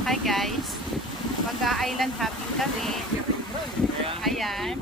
Hi guys. Mag-island hopping kami. Ayan.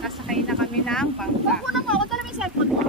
Kasakay na kami ng bangka. Huwag mo na mo, huwag ka lang yung cellphone mo.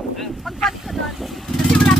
Pagpanik ka doon. Kasi wala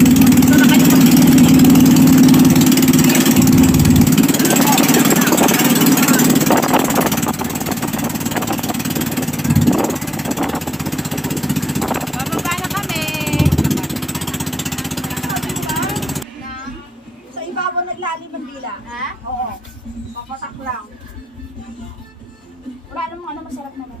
masarap naman.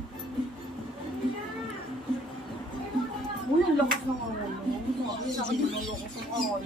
Uy, ang lakas ng awal. Ang lakas ng awal.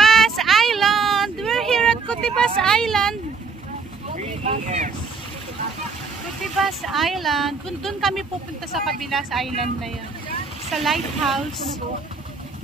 Kutibas Island. We're here at Kutibas Island. Kutibas Island. Dun kami pupunta sa kabila sa island na yun. Sa lighthouse.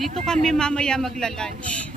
Dito kami mamaya magla-lunch.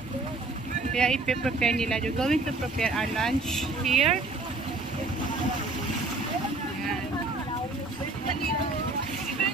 Kaya ipe-prepare nila. We're going to prepare our lunch here.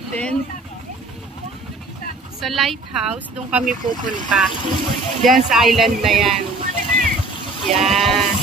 Then, sa lighthouse, doon kami pupunta. Diyan sa island na yan. Yan.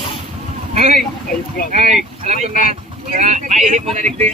Ay! Ay! Alam ko na. Na- Naihip mo na rin din.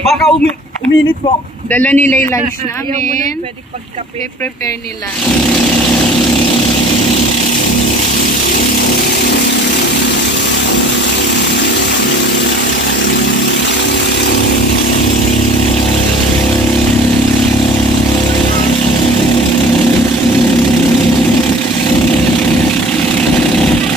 Baka umi uminit po. Dala nila yung lunch namin. Pwede pagkape. I-prepare nila.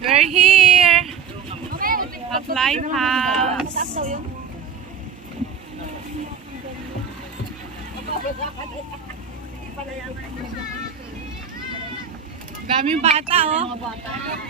We're here at Lighthouse. Daming bata, oh.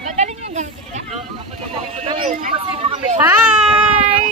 Magaling yung ganito. Hi!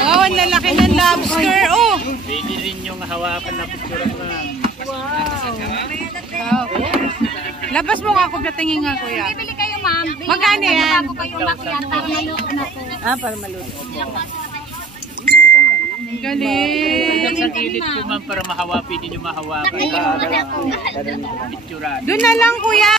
Wow, ang lalaki ng lobster, oh. Pwede rin hawakan na picture na. Wow. Labas mo nga ako, tingin nga, kuya. Bibili kayo, ma'am. Magkano yan? Bago kayo makyat para maluto na po. Ah, para maluto. Galing. Sa gilid po ma'am para mahawapi din yung mahawakan. Doon na lang, kuya.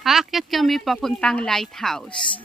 Aakyat kami papuntang lighthouse.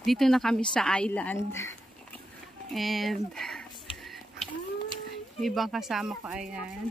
Dito na kami sa island. And, ibang kasama ko, ayan.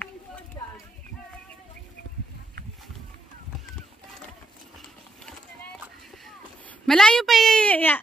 Malayo pa,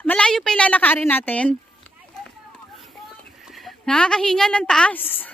malayo pa ilalakarin natin. Nakakahinga ng taas.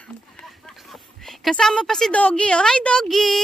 Kasama pa si Doggy. Oh, hi, Doggy!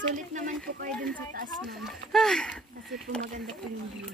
Sulit naman po kayo dun sa taas, ma'am. Kasi po maganda po yung view.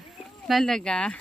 Talaga.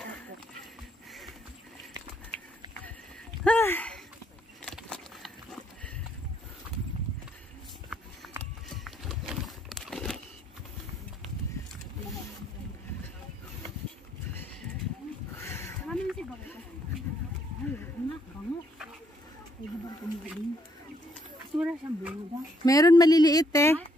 Meron maliliit eh.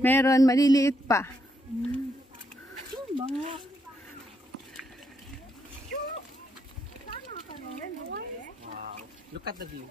Meron maliliit pa. Look at the view.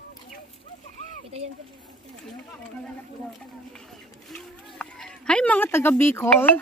Hi mga taga Bicol.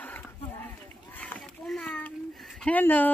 Hello.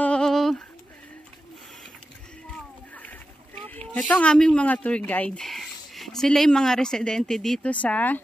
Ito ang aming mga tour guide. Sila yung mga residente dito sa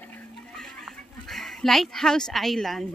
Lighthouse Island.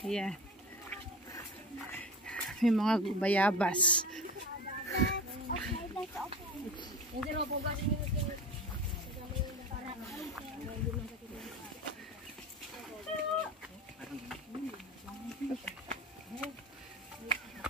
Ayan. May mga bayabas.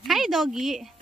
Hi, doggy.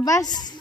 bus.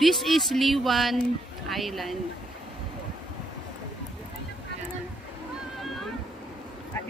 This is Liwan Island.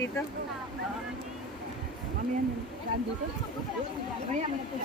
Dito? Mamaya na. Saan dito? Mamaya mo na po.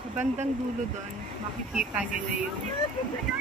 Sa bandang dulo doon, makikita niyo na yung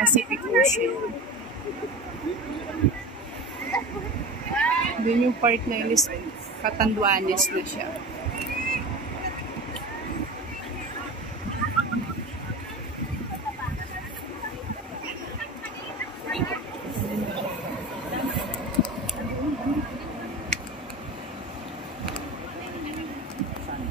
Pacific Ocean. Doon yung part na yun is Catanduanes na siya.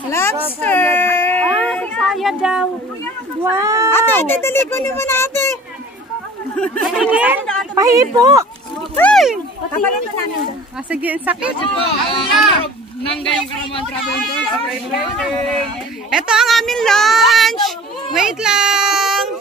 Lobster! Ah, Saya daw. Wow. Ate, ate, dali ko naman ate. Tingin, pahipo. Ay! Kapalit na namin. Ah, sige, sakit. Nangga yung Karaman Travel sa Ito ang aming lunch! Wait lang!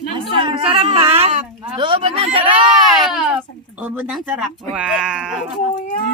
Masarap ba? Ubod ng sarap! Ubod ng sarap. Wow! Kuya!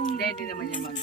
Hindi, hindi naman yan eh.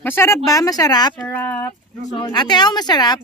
Masarap ba? Masarap? Sarap. Ate, ako masarap?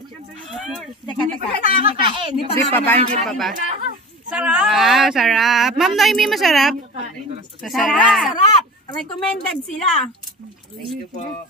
Teka, teka. Nakakakain. Hindi pa ba? Hindi pa ba? Sarap! Wow, sarap. Ma'am Noemi, masarap? Masarap. Sarap! Recommended sila. Thank you po.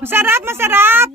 Masarap, masarap!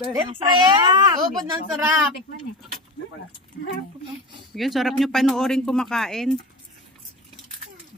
Siyempre! Ubod ng sarap. Yun, sarap nyo panoorin kumakain.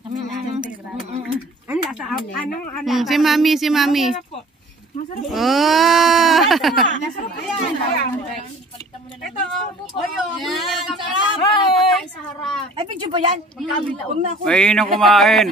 Ano lasa? Anong ano? Si mami, si mami. Oh! Ito, oyo. Sarap. Ay, picture ba yan? Magkabila. Huwag na ako. May nang kumain.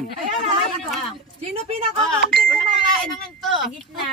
Sino pinaka-content kumain? to. Gitna.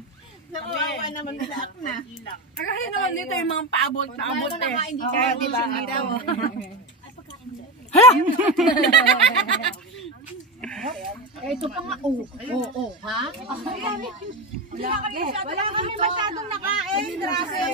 Nakuha naman sa na. Kasi naman dito yung mga paabot, paabot eh. Kaya di ba? Ito pa nga, oh, oh, oh, ha? Wala kami masyadong, wala kami masyadong nakain. Grabe.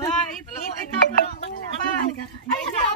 Ah, it, it, ito pa. Ay, guys.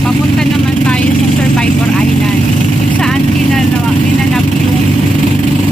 Papunta naman tayo sa Survivor Island. Kung saan ginanap yung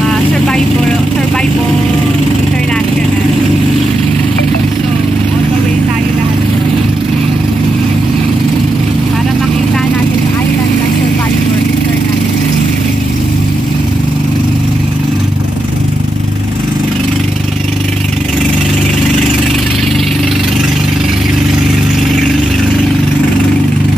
ah, Survivor, Survivor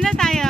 Ano tayo?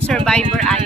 Survivor Island.